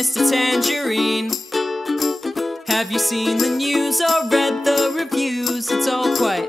Mr. Tangerine. Have you seen the news or read the reviews? It's all quite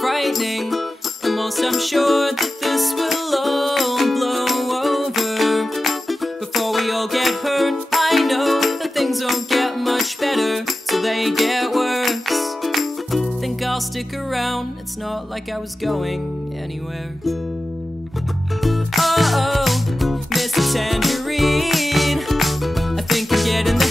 frightening. And most I'm sure that this will all blow over before we all get hurt. I know that things won't get much better till they get worse. Think I'll stick around. It's not like I was going anywhere.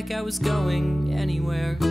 Like I was going anywhere. So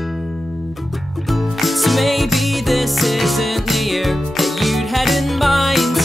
maybe this isn't the year that you'd had in mind.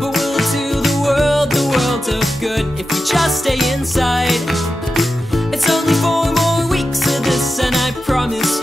But we'll do the world the world of good if we just stay inside. It's only four more weeks of this, and I promise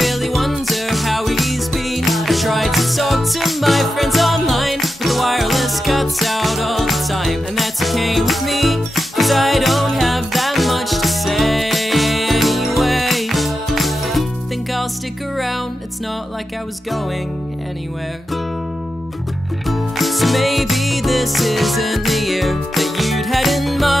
it's not like I was going anywhere. So maybe this isn't the year that you'd had in mind.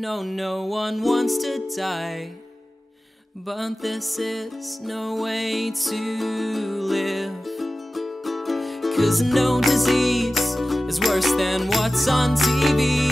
Know no one wants to die. But this is no way to live. Cause no disease is worse than what's on TV.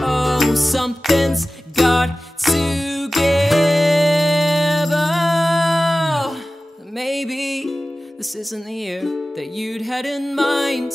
Oh, something's got to give. Oh, maybe this isn't the year that you'd had in mind.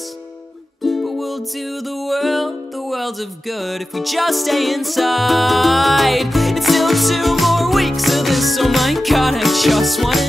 But we'll do the world, worlds of good if we just stay inside. It's still two more weeks of this, oh my god, I just wanna.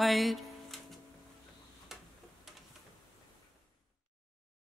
right